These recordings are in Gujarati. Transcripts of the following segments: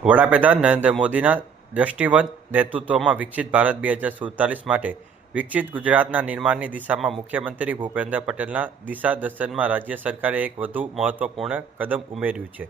વડાપ્રધાન નરેન્દ્ર મોદીના દ્રષ્ટિવંત નેતૃત્વમાં વિકસિત ભારત બે હજાર સુડતાલીસ માટે વિકસિત ગુજરાતના નિર્માણની દિશામાં મુખ્યમંત્રી ભૂપેન્દ્ર પટેલના દિશા દર્શનમાં રાજ્ય સરકારે એક વધુ મહત્વપૂર્ણ કદમ ઉમેર્યું છે.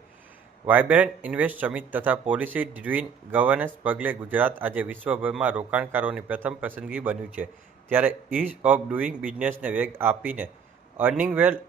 વાઇબ્રન્ટ ઇન્વેસ્ટ સમિટ તથા પોલિસી ડ્રીન ગવર્નન્સ પગલે ગુજરાત આજે વિશ્વભરમાં રોકાણકારોની પ્રથમ પસંદગી બન્યું છે, ત્યારે ઇઝ ઓફ ડુઇંગ બિઝનેસને વેગ આપીને અર્નિંગ વેલ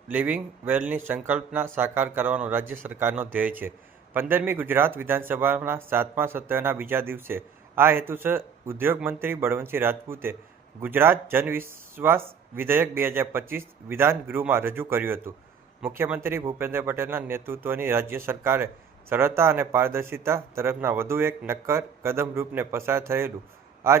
લિવિંગ વેલની સંકલ્પના સાકાર કરવાનો રાજ્ય સરકારનો ધ્યેય છે. પંદરમી ગુજરાત વિધાનસભાના સાતમા સત્રના બીજા દિવસે આ હેતુસર ઉદ્યોગ મંત્રી બળવંતસિંહ રાજપૂતે ગુજરાત જનવિશ્વાસ વિધેયક બે હજાર પચીસ વિધાન ગૃહમાં રજૂ કર્યું હતું. મુખ્યમંત્રી ભૂપેન્દ્ર પટેલના નેતૃત્વની રાજ્ય સરકારે સરળતા અને પારદર્શિતા તરફના વધુ એક નક્કર કદમ રૂપને પસાર થયેલું આ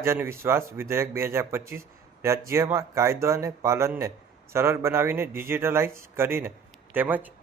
જનવિશ્વાસ વિધેયક બે હજાર પચીસ રાજ્યમાં કાયદો અને પાલનને સરળ બનાવીને ડિજિટલાઇઝ કરીને તેમજ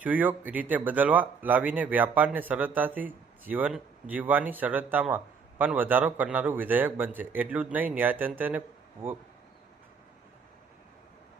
સુયોગ રીતે બદલવા લાવીને વ્યાપારને સરળતાથી જીવન જીવવાની સરળતામાં પણ વધારો કરનારું વિધેયક બનશે. એટલું જ નહીં, ન્યાયતંત્રને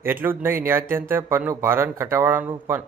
એટલું જ નહીં, ન્યાયતંત્ર પરનું ભારણ ઘટાડવાનું પણ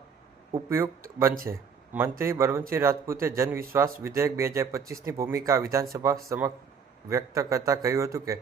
ઉપયુક્ત બનશે. મંત્રી બળવંતસિંહ રાજપૂતે જનવિશ્વાસ વિધેયક બે હજાર પચીસની ભૂમિકા વિધાનસભા સમક્ષ વ્યક્ત કરતા કહ્યું હતું કે,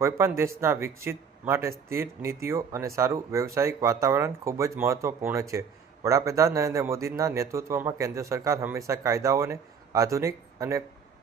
કોઈપણ દેશના વિકસિત માટે સ્થિર નીતિઓ અને સારું વ્યવસાયિક વાતાવરણ ખૂબ જ મહત્વપૂર્ણ છે. વડાપ્રધાન નરેન્દ્ર મોદીના નેતૃત્વમાં કેન્દ્ર સરકાર હંમેશા કાયદાઓને આધુનિક અને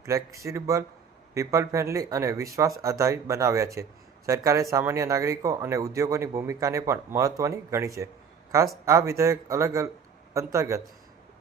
ફ્લેક્સિબલ પીપલ ફ્રેન્ડલી અને વિશ્વાસ આધારિત બનાવ્યા છે. સરકારે સામાન્ય નાગરિકો અને ઉદ્યોગોની ભૂમિકાને પણ મહત્વની ગણી છે. ખાસ આ વિધેયક અલગ અલ- અંતર્ગત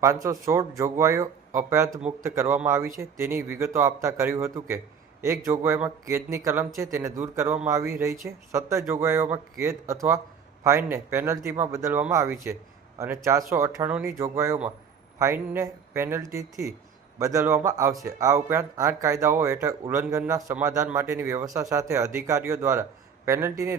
પાંચસો સોળ જોગવાઈઓ અપરાધ મુક્ત કરવામાં આવી છે. તેની વિગતો આપતા કહ્યું હતું કે, એક જોગવાઈમાં કેદની કલમ છે, તેને દૂર કરવામાં આવી રહી છે. સત્તર જોગવાઈઓમાં કેદ અથવા ફાઇનને પેનલ્ટીમાં બદલવામાં આવી છે. અને ચારસો અઠ્ઠાણુંની જોગવાઈઓમાં ફાઇનને પેનલ્ટીથી બદલવામાં આવશે. આ ઉપરાંત આઠ કાયદાઓ હેઠળ ઉલ્લંઘનના સમાધાન માટેની વ્યવસ્થા સાથે અધિકારીઓ દ્વારા પેનલ્ટીની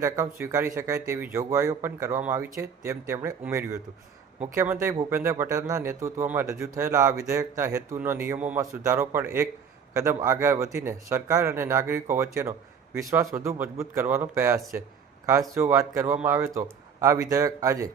રકમ સ્વીકારી શકાય તેવી જોગવાઈઓ પણ કરવામાં આવી છે, તેમ તેમણે ઉમેર્યું હતું. મુખ્યમંત્રી ભૂપેન્દ્ર પટેલના નેતૃત્વમાં રજૂ થયેલા આ વિધેયકના હેતુના નિયમોમાં સુધારો પણ એક કદમ આગળ વધીને સરકાર અને નાગરિકો વચ્ચેનો વિશ્વાસ વધુ મજબૂત કરવાનો પ્રયાસ છે. ખાસ જો વાત કરવામાં આવે તો આ વિધેયક આજે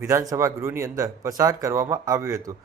વિધાનસભા ગૃહની અંદર પસાર કરવામાં આવ્યું હતું.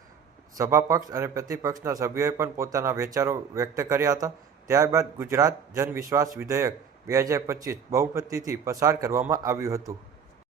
સભાપક્ષ અને પ્રતિપક્ષના સભ્યોએ પણ પોતાના વિચારો વ્યક્ત કર્યા હતા. ત્યારબાદ ગુજરાત જનવિશ્વાસ વિધેયક બે હજાર પચીસ બહુમતીથી પસાર કરવામાં આવ્યું હતું.